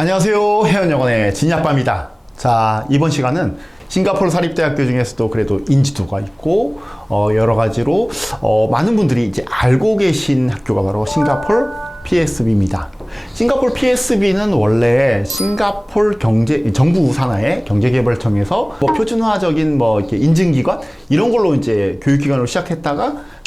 안녕하세요. 해연여관의 진야빠입니다. 자, 이번 시간은 싱가포르 사립대학교 중에서도 그래도 인지도가 있고, 어, 여러 가지로, 어, 많은 분들이 이제 알고 계신 학교가 바로 싱가포르 PSB입니다. 싱가포르 PSB는 원래 싱가포르 경제, 정부 산하의 경제개발청에서 뭐 표준화적인 뭐 이렇게 인증기관, 이런 걸로 이제 교육기관으로 시작했다가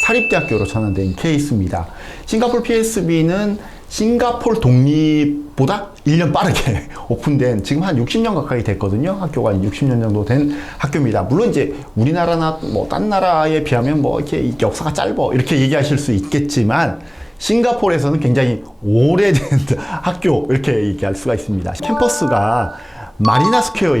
사립대학교로 전환된 케이스입니다. 싱가포르 PSB는 싱가포르 독립보다 1년 빠르게 오픈된 지금 한 60년 가까이 됐거든요. 학교가 60년 정도 된 학교입니다. 물론 이제 우리나라나 뭐 딴 나라에 비하면 뭐 이렇게 역사가 짧어 이렇게 얘기하실 수 있겠지만 싱가포르에서는 굉장히 오래된 학교 이렇게 얘기할 수가 있습니다. 캠퍼스가 마리나 스퀘어에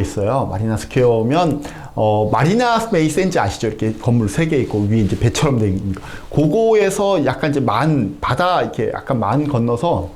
있어요. 마리나 스퀘어면 어, 마리나 샌즈 아시죠? 이렇게 건물 세 개 있고 위에 이제 배처럼 된 거. 그거에서 약간 이제 만 바다 이렇게 약간 만 건너서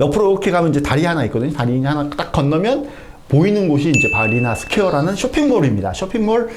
옆으로 이렇게 가면 이제 다리 하나 있거든요. 다리 하나 딱 건너면 보이는 곳이 이제 바리나 스퀘어라는 쇼핑몰입니다. 쇼핑몰이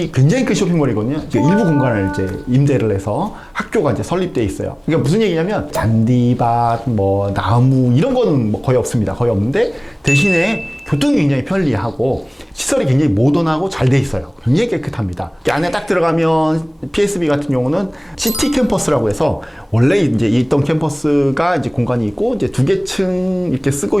굉장히 큰 쇼핑몰이거든요. 일부 공간을 이제 임대를 해서 학교가 이제 설립돼 있어요. 그러니까 무슨 얘기냐면 잔디밭, 뭐 나무 이런 거는 뭐 거의 없습니다. 거의 없는데 대신에 교통이 굉장히 편리하고 시설이 굉장히 모던하고 잘 돼 있어요. 굉장히 깨끗합니다. 이 안에 딱 들어가면 PSB 같은 경우는 시티 캠퍼스라고 해서 원래 이제 있던 캠퍼스가 이제 공간이 있고 이제 두 개 층 이렇게 쓰고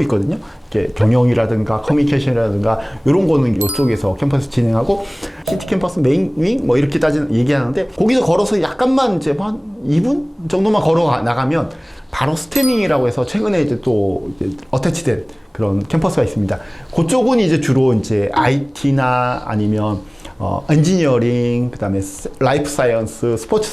있거든요. 이렇게 경영이라든가 커뮤니케이션이라든가 이런 거는 이쪽에서 캠퍼스 진행하고 시티 캠퍼스 메인 윙 뭐 이렇게 따지는 얘기하는데 거기서 걸어서 약간만 이제 한 2분 정도만 걸어 나가면 바로 스태밍이라고 해서 최근에 이제 또 이제 어태치된 그런 캠퍼스가 있습니다. 그쪽은 이제 주로 이제 IT나 아니면 어, 엔지니어링, 그 다음에 라이프 사이언스, 스포츠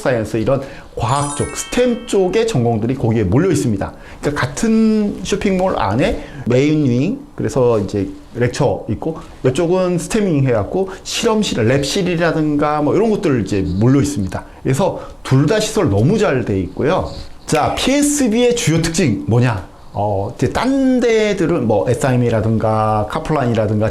사이언스 이런 과학 쪽, 스템 쪽의 전공들이 거기에 몰려 있습니다. 그러니까 같은 쇼핑몰 안에 메인 윙, 그래서 이제 렉처 있고, 이쪽은 스태밍 해갖고 실험실, 랩실이라든가 뭐 이런 것들 이제 몰려 있습니다. 그래서 둘 다 시설 너무 잘 돼 있고요. 자, PSB의 주요 특징 뭐냐? 어, 이제 딴 데들은 뭐 SIM이라든가 카플란이라든가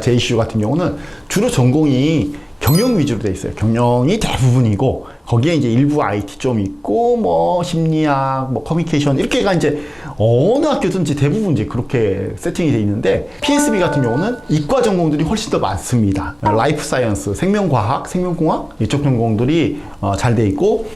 JCU 같은 경우는 주로 전공이 경영 위주로 돼 있어요. 경영이 대부분이고 거기에 이제 일부 IT 좀 있고 뭐 심리학, 뭐 커뮤니케이션 이렇게가 이제 어느 학교든지 대부분 이제 그렇게 세팅이 돼 있는데 PSB 같은 경우는 이과 전공들이 훨씬 더 많습니다. 라이프 사이언스, 생명과학, 생명공학 이쪽 전공들이 어, 잘 돼 있고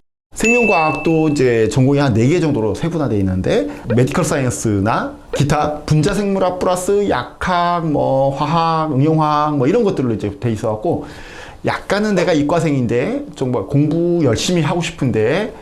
생명과학도 이제 전공이 한 4개 정도로 세분화되어 있는데 메디컬 사이언스나 기타 분자 생물학 플러스 약학, 뭐 화학, 응용화학 뭐 이런 것들로 이제 돼 있어 갖고 약간은 내가 이과생인데 정말 공부 열심히 하고 싶은데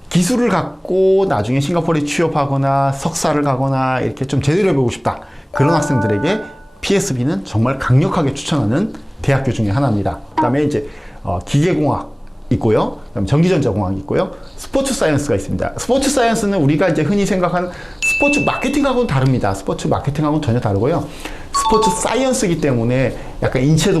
기술을 갖고 나중에 싱가포르에 취업하거나 석사를 가거나 이렇게 좀 제대로 해보고 싶다. 그런 학생들에게 PSB는 정말 강력하게 추천하는 대학교 중에 하나입니다. 그 다음에 이제 어, 기계공학 있고요. 그다음 전기전자 공학이 있고요. 스포츠 사이언스가 있습니다. 스포츠 사이언스는 우리가 이제 흔히 생각하는 스포츠 마케팅하고는 다릅니다. 스포츠 마케팅하고는 전혀 다르고요. 스포츠 사이언스이기 때문에 약간 인체도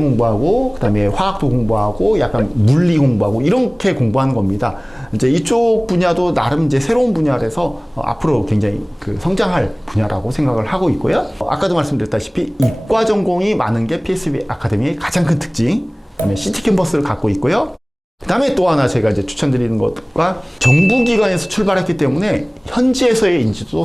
공부하고 그다음에 화학도 공부하고 약간 물리 공부하고 이렇게 공부하는 겁니다. 이제 이쪽 분야도 나름 이제 새로운 분야라서 어, 앞으로 굉장히 그 성장할 분야라고 생각을 하고 있고요. 어, 아까도 말씀드렸다시피 이과 전공이 많은 게 PSB 아카데미의 가장 큰 특징. 그다음에 시티 캠퍼스를 갖고 있고요. 그 다음에 또 하나 제가 이제 추천드리는 것과 정부 기관에서 출발했기 때문에 현지에서의 인지도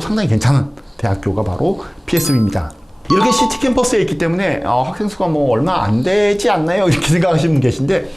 상당히 괜찮은 대학교가 바로 PSB입니다. 이렇게 시티 캠퍼스에 있기 때문에 어, 학생 수가 뭐 얼마 안 되지 않나요? 이렇게 생각하시는 분 계신데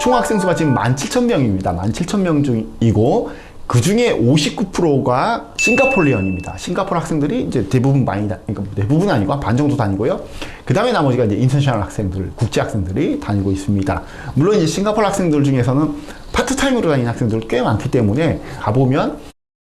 총 학생 수가 지금 17,000명입니다. 17,000명 중이고 그 중에 59%가 싱가폴리언입니다. 싱가포르 학생들이 이제 대부분 많이 다, 그러니까 대부분 아니고 반 정도 다니고요. 그 다음에 나머지가 이제 인터내셔널 학생들, 국제 학생들이 다니고 있습니다. 물론 이제 싱가포르 학생들 중에서는 파트타임으로 다니는 학생들 꽤 많기 때문에 가보면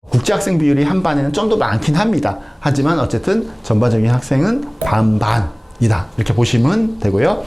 국제 학생 비율이 한 반에는 좀 더 많긴 합니다. 하지만 어쨌든 전반적인 학생은 반반이다. 이렇게 보시면 되고요.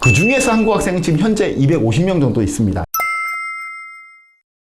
그 중에서 한국 학생은 지금 현재 250명 정도 있습니다.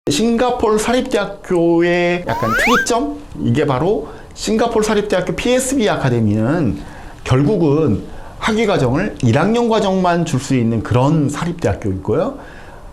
싱가포르 사립대학교의 약간 특이점? 이게 바로 싱가포르 사립대학교 PSB 아카데미는 결국은 학위 과정을 1학년 과정만 줄 수 있는 그런 사립대학교이고요.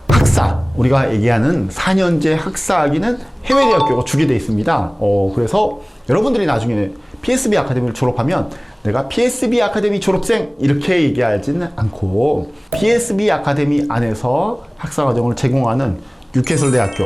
학사, 우리가 얘기하는 4년제 학사 학위는 해외 대학교가 주게 돼 있습니다. 어, 그래서 여러분들이 나중에 PSB 아카데미를 졸업하면 내가 PSB 아카데미 졸업생 이렇게 얘기하지는 않고 PSB 아카데미 안에서 학사 과정을 제공하는 뉴캐슬 대학교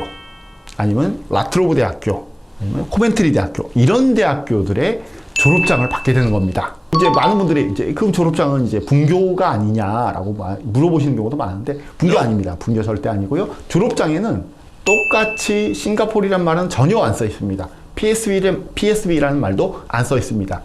아니면 라트로브 대학교 아니면 코멘트리 대학교 이런 대학교들의 졸업장을 받게 되는 겁니다. 이제 많은 분들이 이제 그럼 졸업장은 이제 분교가 아니냐라고 마- 물어보시는 경우도 많은데 분교 아닙니다. 분교 절대 아니고요. 졸업장에는 똑같이 싱가포르란 말은 전혀 안 써 있습니다. PSB라는, PSB라는 말도 안 써 있습니다.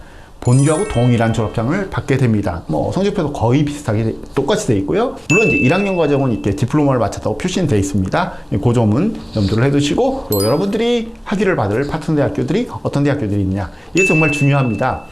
본교하고 동일한 졸업장을 받게 됩니다. 뭐 성적표도 거의 비슷하게 돼- 똑같이 돼 있고요. 물론 이제 1학년 과정은 이렇게 디플로마를 마쳤다고 표시는 돼 있습니다. 그 점은 염두를 해두시고 그리고 여러분들이 학위를 받을 파트너 대학교들이 어떤 대학교들이 있냐 이게 정말 중요합니다.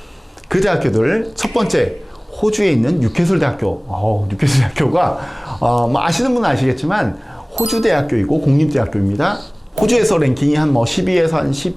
그 대학교들 첫 번째 호주에 있는 뉴캐슬 대학교. 어, 뉴캐슬 대학교가 어, 뭐 아시는 분은 아시겠지만 호주 대학교이고 공립 대학교입니다. 호주에서 랭킹이 한 뭐 12에서 한 10,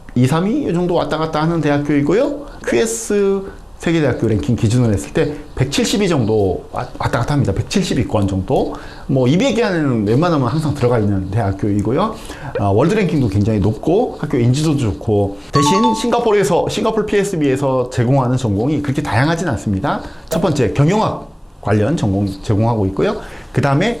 2, 3위 이 정도 왔다 갔다 하는 대학교이고요. QS 세계대학교 랭킹 기준으로 했을 때 172 정도 와- 왔다 갔다 합니다. 170위권 정도. 뭐 200위 안에는 웬만하면 항상 들어가 있는 대학교이고요. 아, 월드 랭킹도 굉장히 높고 학교 인지도도 좋고 대신 싱가포르에서 싱가포르 PSB에서 제공하는 전공이 그렇게 다양하진 않습니다. 첫 번째 경영학 관련 전공 제공하고 있고요. 그 다음에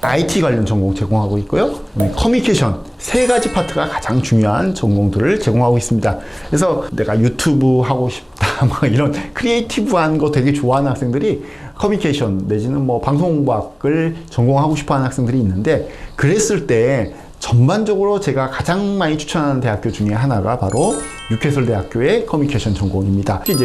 IT 관련 전공 제공하고 있고요. 커뮤니케이션 세 가지 파트가 가장 중요한 전공들을 제공하고 있습니다. 그래서 내가 유튜브 하고 싶다, 막 이런 크리에이티브한 거 되게 좋아하는 학생들이 커뮤니케이션 내지는 뭐 방송공학을 전공하고 싶어하는 학생들이 있는데 그랬을 때 전반적으로 제가 가장 많이 추천하는 대학교 중에 하나가 바로 뉴캐슬 대학교의 커뮤니케이션 전공입니다. 이제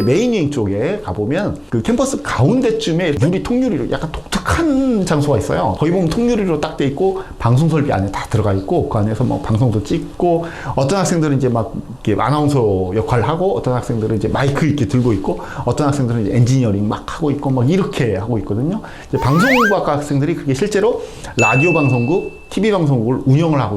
메인윙 쪽에 가보면 그 캠퍼스 가운데쯤에 유리 통유리로 약간 독특한 장소가 있어요. 거기 보면 통유리로 딱 돼 있고 방송 설비 안에 다 들어가 있고 그 안에서 뭐 방송도 찍고 어떤 학생들은 이제 막 이렇게 아나운서 역할을 하고 어떤 학생들은 이제 마이크 이렇게 들고 있고 어떤 학생들은 이제 엔지니어링 막 하고 있고 막 이렇게 하고 있거든요. 이제 방송국학과 학생들이 그게 실제로 라디오 방송국 TV 방송국을 운영을 하고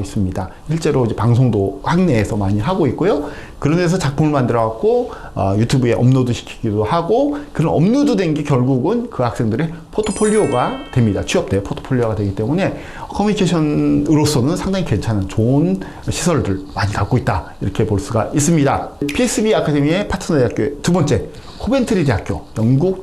있습니다. 실제로 이제 방송도 학내에서 많이 하고 있고요. 그런 데서 작품을 만들어 갖고 어, 유튜브에 업로드 시키기도 하고 그런 업로드 된 게 결국은 그 학생들의 포트폴리오가 됩니다. 취업대 포트폴리오가 되기 때문에 커뮤니케이션으로서는 상당히 괜찮은 좋은 시설들 많이 갖고 있다. 이렇게 볼 수가 있습니다. PSB 아카데미의 파트너 대학교 두 번째 코벤트리 대학교 영국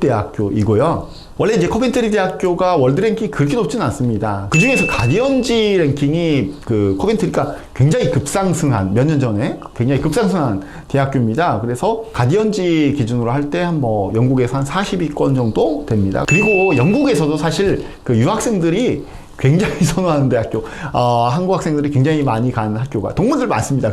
대학교이고요. 원래 이제 코벤트리 대학교가 월드 랭킹이 그렇게 높지는 않습니다. 그 중에서 가디언지 랭킹이 그 코벤트리가 굉장히 급상승한 몇 년 전에 굉장히 급상승한 대학교입니다. 그래서 가디언지 기준으로 할 때 한 뭐 영국에서 한 40위권 정도 됩니다. 그리고 영국에서도 사실 그 유학생들이 굉장히 선호하는 대학교, 어, 한국 학생들이 굉장히 많이 가는 학교가 동문들 많습니다.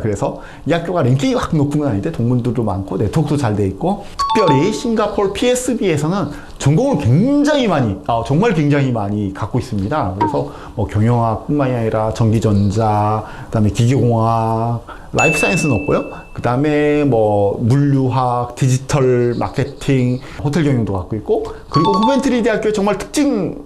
그래서 이 학교가 랭킹이 확 높은 건 아닌데 동문들도 많고 네트워크도 잘 돼 있고 특별히 싱가포르 PSB에서는 전공을 굉장히 많이, 어, 정말 굉장히 많이 갖고 있습니다. 그래서 뭐 경영학뿐만이 아니라 전기전자, 그다음에 기계공학, 라이프 사이언스는 없고요. 그 다음에 뭐 물류학, 디지털 마케팅, 호텔 경영도 갖고 있고 그리고 코벤트리 대학교의 정말 특징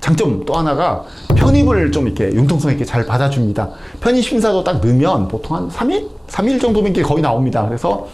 장점 또 하나가 편입을 좀 이렇게 융통성 있게 잘 받아줍니다. 편입 심사도 딱 넣으면 보통 한 3일? 3일 정도면 이게 거의 나옵니다. 그래서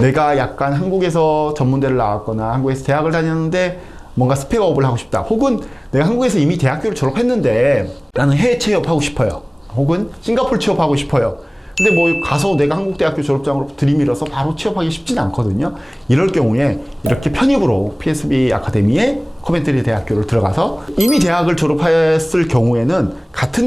내가 약간 한국에서 전문대를 나왔거나 한국에서 대학을 다녔는데 뭔가 스펙업을 하고 싶다. 혹은 내가 한국에서 이미 대학교를 졸업했는데 나는 해외 취업하고 싶어요. 혹은 싱가포르 취업하고 싶어요. 근데 뭐 가서 내가 한국 대학교 졸업장으로 들이밀어서 바로 취업하기 쉽진 않거든요. 이럴 경우에 이렇게 편입으로 PSB 아카데미에 코멘트리 대학교를 들어가서 이미 대학을 졸업했을 경우에는 같은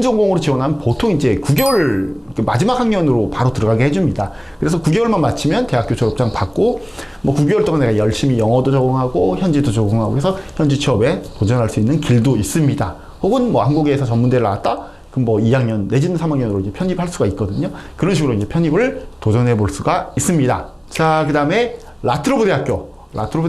전공으로 지원하면 보통 이제 9개월 그 마지막 학년으로 바로 들어가게 해줍니다. 그래서 9개월만 마치면 대학교 졸업장 받고 뭐 9개월 동안 내가 열심히 영어도 적응하고 현지도 적응하고 해서 현지 취업에 도전할 수 있는 길도 있습니다. 혹은 뭐 한국에서 전문대를 나왔다? 그럼 뭐 2학년 내지는 3학년으로 이제 편입할 수가 있거든요. 그런 식으로 이제 편입을 도전해 볼 수가 있습니다. 자, 그 다음에 라트로브 대학교. 라트로브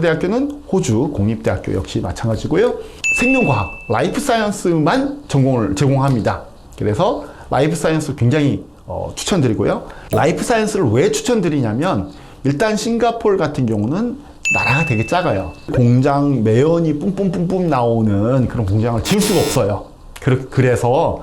대학교는 호주 공립대학교 역시 마찬가지고요. 생명과학, 라이프 사이언스만 전공을 제공합니다. 그래서 라이프 사이언스 굉장히 어, 추천드리고요. 라이프 사이언스를 왜 추천드리냐면 일단 싱가폴 같은 경우는 나라가 되게 작아요. 공장 매연이 뿜뿜뿜뿜 나오는 그런 공장을 지을 수가 없어요. 그- 그래서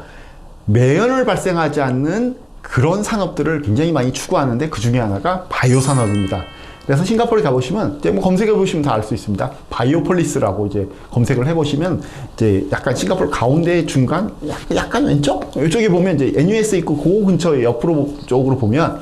매연을 발생하지 않는 그런 산업들을 굉장히 많이 추구하는데 그 중에 하나가 바이오 산업입니다. 그래서 싱가포르에 가보시면 이제 뭐 검색해 보시면 다 알 수 있습니다. 바이오폴리스라고 이제 검색을 해보시면 이제 약간 싱가포르 가운데 중간 약- 약간 왼쪽 이쪽에 보면 이제 NUS 있고 그 근처에 옆으로 쪽으로 보면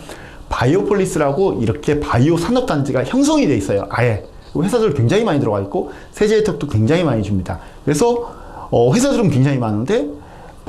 바이오폴리스라고 이렇게 바이오 산업 단지가 형성이 돼 있어요. 아예 회사들 굉장히 많이 들어가 있고 세제 혜택도 굉장히 많이 줍니다. 그래서 어, 회사들은 굉장히 많은데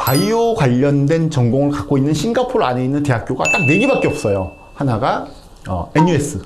바이오 관련된 전공을 갖고 있는 싱가포르 안에 있는 대학교가 딱 네 개밖에 없어요. 하나가 어, NUS,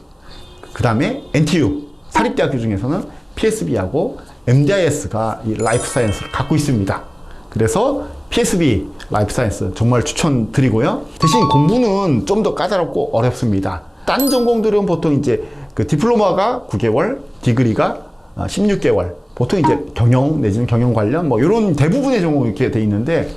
그 다음에 NTU, 사립대학교 중에서는 PSB하고 MDIS가 이 라이프 사이언스를 갖고 있습니다. 그래서 PSB 라이프 사이언스 정말 추천드리고요. 대신 공부는 좀 더 까다롭고 어렵습니다. 딴 전공들은 보통 이제 그 디플로마가 9개월, 디그리가 16개월. 보통 이제 경영 내지는 경영 관련 뭐 이런 대부분의 전공이 이렇게 돼 있는데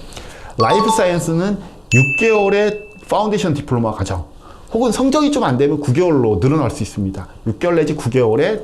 라이프 사이언스는 6개월의 파운데이션 디플로마 과정 혹은 성적이 좀 안 되면 9개월로 늘어날 수 있습니다. 6개월 내지 9개월의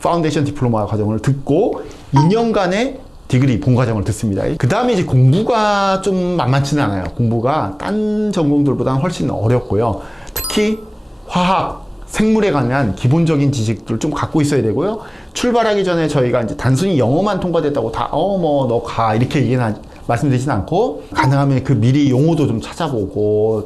파운데이션 디플로마 과정을 듣고 2년간의 디그리 본 과정을 듣습니다. 그 다음에 이제 공부가 좀 만만치는 않아요. 공부가 딴 전공들보다는 훨씬 어렵고요. 특히 화학, 생물에 관한 기본적인 지식들 좀 갖고 있어야 되고요. 출발하기 전에 저희가 이제 단순히 영어만 통과됐다고 다, 어, 뭐, 너 가. 이렇게 얘기는 하- 말씀드리진 않고, 가능하면 그 미리 용어도 좀 찾아보고,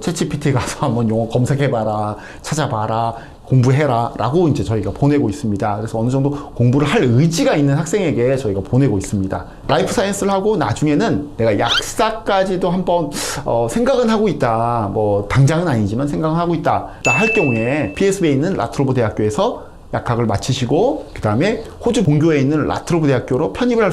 챗GPT 가서 한번 용어 검색해봐라, 찾아봐라, 공부해라. 라고 이제 저희가 보내고 있습니다. 그래서 어느 정도 공부를 할 의지가 있는 학생에게 저희가 보내고 있습니다. 라이프 사이언스를 하고 나중에는 내가 약사까지도 한번 어, 생각은 하고 있다. 뭐 당장은 아니지만 생각은 하고 있다. 나할 경우에 PSB에 있는 라트로브 대학교에서 약학을 마치시고 그 다음에 호주 본교에 있는 라트로브 대학교로 편입을 할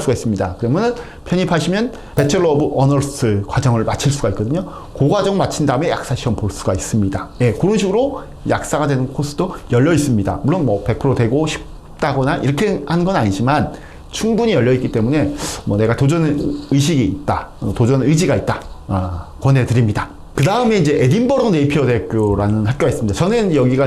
수가 있습니다. 그러면 편입하시면 배첼러 오브 어너스 과정을 마칠 수가 있거든요. 그 과정 마친 다음에 약사 시험 볼 수가 있습니다. 예, 그런 식으로 약사가 되는 코스도 열려 있습니다. 물론 뭐 100% 되고 싶다거나 이렇게 하는 건 아니지만 충분히 열려 있기 때문에 뭐 내가 도전 의식이 있다, 어, 도전 의지가 있다, 아, 권해드립니다. 그 다음에 이제 에딘버러 네이피어 대학교라는 학교가 있습니다. 전에는 여기가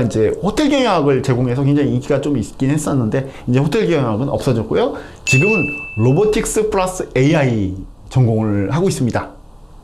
이제 호텔 경영학을 제공해서 굉장히 인기가 좀 있긴 했었는데 이제 호텔 경영학은 없어졌고요. 지금은 로보틱스 플러스 AI 전공을 하고 있습니다.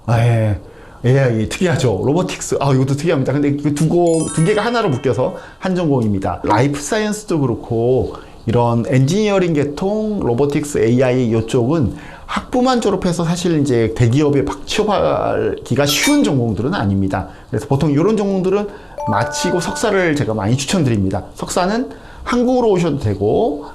아, 예. AI 특이하죠. 로보틱스. 아, 이것도 특이합니다. 근데 그 두, 고, 두 개가 하나로 묶여서 한 전공입니다. 라이프 사이언스도 그렇고, 이런 엔지니어링 계통, 로보틱스, AI 이쪽은 학부만 졸업해서 사실 이제 대기업에 막 취업하기가 쉬운 전공들은 아닙니다. 그래서 보통 이런 전공들은 마치고 석사를 제가 많이 추천드립니다. 석사는 한국으로 오셔도 되고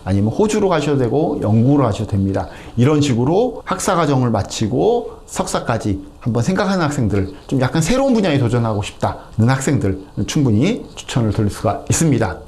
아니면 호주로 가셔도 되고 영국으로 가셔도 됩니다. 이런 식으로 학사 과정을 마치고 석사까지 한번 생각하는 학생들, 좀 약간 새로운 분야에 도전하고 싶다는 학생들 충분히 추천을 드릴 수가 있습니다.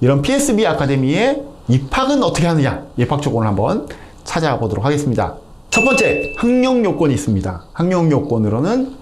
이런 PSB 아카데미의 입학은 어떻게 하느냐 입학 조건을 한번 찾아보도록 하겠습니다. 첫 번째 학력 요건이 있습니다. 학력 요건으로는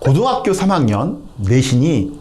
고등학교 3학년 내신이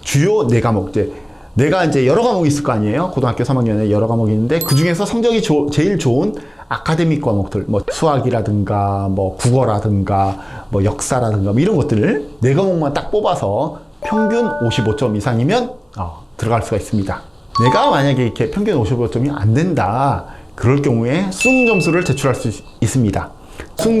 주요 네 과목 이제 내가 이제 여러 과목이 있을 거 아니에요. 고등학교 3학년에 여러 과목이 있는데 그 중에서 성적이 조- 제일 좋은 아카데믹 과목들, 뭐 수학이라든가, 뭐 국어라든가, 뭐 역사라든가 뭐 이런 것들을 네 과목만 딱 뽑아서 평균 55점 이상이면 어, 들어갈 수가 있습니다. 내가 만약에 이렇게 평균 55점이 안 된다. 그럴 경우에 수능 점수를 제출할 수 있- 있습니다. 수능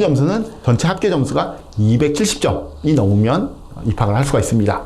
점수는 전체 합계 점수가 270점이 넘으면 입학을 할 수가 있습니다.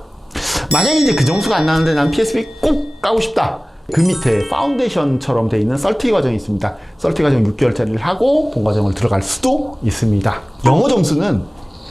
만약에 이제 그 점수가 안 나는데 난 PSB 꼭 가고 싶다. 그 밑에 파운데이션처럼 돼 있는 썰티 과정이 있습니다. 썰티 과정 6개월짜리를 하고 본 과정을 들어갈 수도 있습니다. 영어 점수는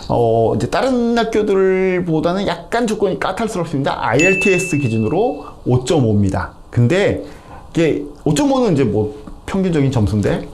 어, 이제 다른 학교들보다는 약간 조건이 까탈스럽습니다. IELTS 기준으로 5.5입니다. 근데 이게 5.5는 이제 뭐 평균적인 점수인데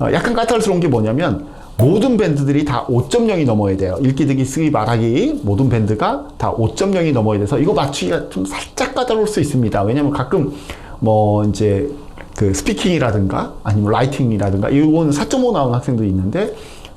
어, 약간 까탈스러운 게 뭐냐면 모든 밴드들이 다 5.0이 넘어야 돼요. 읽기, 듣기, 쓰기, 말하기 모든 밴드가 다 5.0이 넘어야 돼서 이거 맞추기가 좀 살짝 까다로울 수 있습니다. 왜냐면 가끔 뭐 이제 그 스피킹이라든가 아니면 라이팅이라든가 이거는 4.5 나오는 학생들이 있는데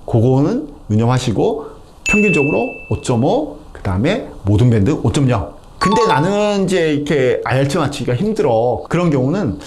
그거는 유념하시고 평균적으로 5.5 그다음에 모든 밴드 5.0 근데 나는 이제 이렇게 IELTS 맞추기가 힘들어. 그런 경우는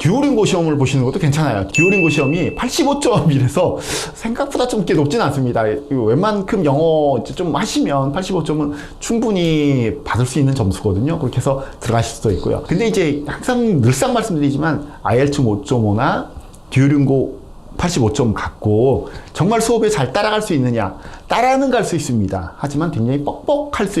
듀오링고 시험을 보시는 것도 괜찮아요. 듀오링고 시험이 85점이라서 생각보다 좀 이렇게 높진 않습니다. 이거 웬만큼 영어 좀 하시면 85점은 충분히 받을 수 있는 점수거든요. 그렇게 해서 들어가실 수도 있고요. 근데 이제 항상 늘상 말씀드리지만 IELTS 5.5나 듀오링고 85점 갖고 정말 수업에 잘 따라갈 수 있느냐? 따라는 갈 수 있습니다. 하지만 굉장히 뻑뻑할 수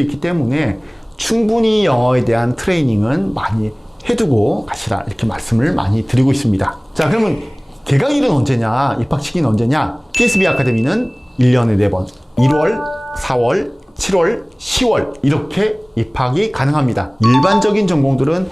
있기 때문에 충분히 영어에 대한 트레이닝은 많이 해두고 가시라 이렇게 말씀을 많이 드리고 있습니다. 자, 그러면 개강일은 언제냐? 입학 시기는 언제냐? PSB 아카데미는 1년에 4번. 1월, 4월, 7월, 10월 이렇게 입학이 가능합니다. 일반적인 전공들은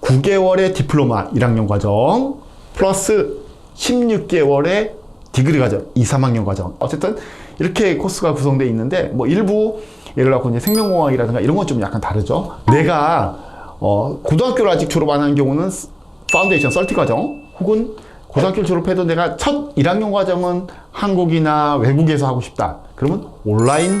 9개월의 디플로마 1학년 과정 플러스 16개월의 디그리 과정 2, 3학년 과정 어쨌든 이렇게 코스가 구성되어 있는데 뭐 일부 예를 들어 생명공학이라든가 이런 건 좀 약간 다르죠. 내가 어, 고등학교를 아직 졸업 안 한 경우는 스- 파운데이션 썰티 과정 혹은 고등학교를 졸업해도 내가 첫 1학년 과정은 한국이나 외국에서 하고 싶다. 그러면 온라인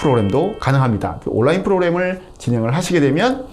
프로그램도 가능합니다. 그 온라인 프로그램을 진행을 하시게 되면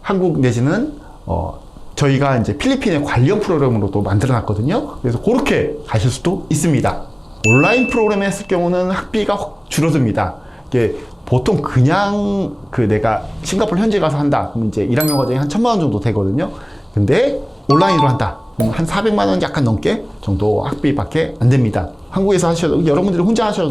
한국 내지는 어, 저희가 이제 필리핀의 관련 프로그램으로 또 만들어 놨거든요. 그래서 그렇게 가실 수도 있습니다. 온라인 프로그램 했을 경우는 학비가 확 줄어듭니다. 이게 보통 그냥 그 내가 싱가포르 현지 가서 한다. 그러면 이제 1학년 과정이 한 천만 원 정도 되거든요. 근데 온라인으로 한다. 그럼 한 400만 원 약간 넘게 정도 학비밖에 안 됩니다. 한국에서 하셔도 여러분들이 혼자 하셔도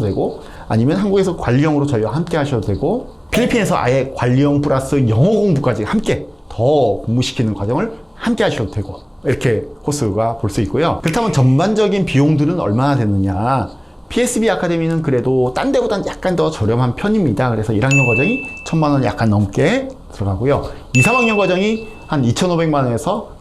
되고 아니면 한국에서 관리형으로 저희와 함께 하셔도 되고 필리핀에서 아예 관리형 플러스 영어 공부까지 함께 더 공부시키는 과정을 함께 하셔도 되고 이렇게 코스가 볼 수 있고요. 그렇다면 전반적인 비용들은 얼마나 되느냐? PSB 아카데미는 그래도 딴 데보단 약간 더 저렴한 편입니다. 그래서 1학년 과정이 1천만 원 약간 넘게 들어가고요. 2, 3학년 과정이 한 2,500만 원에서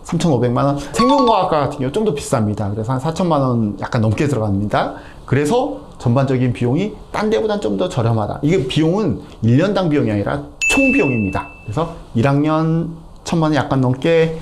3,500만 원. 생명과학과 같은 경우 좀 더 비쌉니다. 그래서 한 4천만 원 약간 넘게 들어갑니다. 그래서 전반적인 비용이 딴 데보단 좀 더 저렴하다. 이게 비용은 1년당 비용이 아니라 총 비용입니다. 그래서 1학년 1천만 원 약간 넘게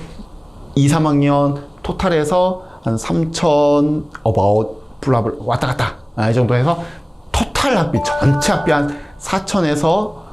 2, 3학년 토탈에서 한 3천 어바웃 블라블 왔다 갔다 아, 이 정도 해서 토탈 학비 전체 학비 한 4천에서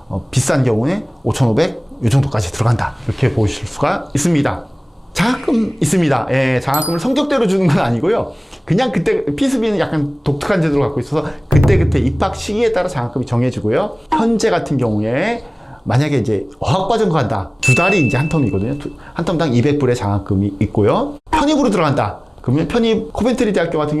어, 비싼 경우에 5,500 이 정도까지 들어간다 이렇게 보실 수가 있습니다. 장학금 있습니다. 예, 장학금을 성적대로 주는 건 아니고요. 그냥 그때 PSB는 약간 독특한 제도를 갖고 있어서 그때 그때 입학 시기에 따라 장학금이 정해지고요. 현재 같은 경우에 만약에 이제 어학과정 간다. 두 달이 이제 한 텀이거든요. 두- 한 텀당 200불의 장학금이 있고요. 편입으로 들어간다. 그러면 편입 코벤트리 대학교 같은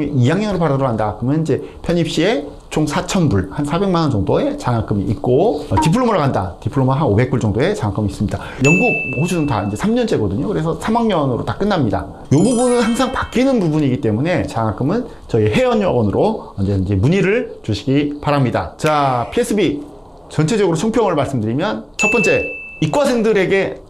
경우 2학년으로 바로 들어간다. 그러면 이제 편입 시에 총 4,000불, 한 400만 원 정도의 장학금이 있고 어, 디플로마로 간다. 디플로마 한 500불 정도의 장학금이 있습니다. 영국, 호주는 다 이제 3년제거든요. 그래서 3학년으로 다 끝납니다. 이 부분은 항상 바뀌는 부분이기 때문에 장학금은 저희 회원여원으로 언제든지 문의를 주시기 바랍니다. 자, PSB 전체적으로 총평을 말씀드리면 첫 번째 이과생들에게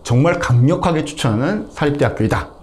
정말 강력하게 추천하는 사립대학교이다.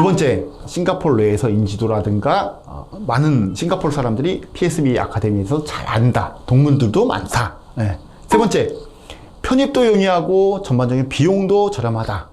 두 번째 싱가포르 내에서 인지도라든가 어, 많은 싱가포르 사람들이 PSB 아카데미에서 잘 안다. 동문들도 많다. 예. 세 번째 편입도 용이하고 전반적인 비용도 저렴하다.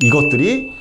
이것들이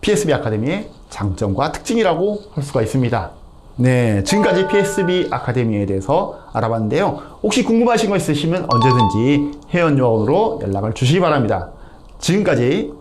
PSB 아카데미의 장점과 특징이라고 할 수가 있습니다. 네, 지금까지 PSB 아카데미에 대해서 알아봤는데요. 혹시 궁금하신 거 있으시면 언제든지 회원요원으로 연락을 주시기 바랍니다. 지금까지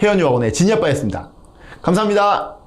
회원요원의 진이아빠였습니다. 감사합니다.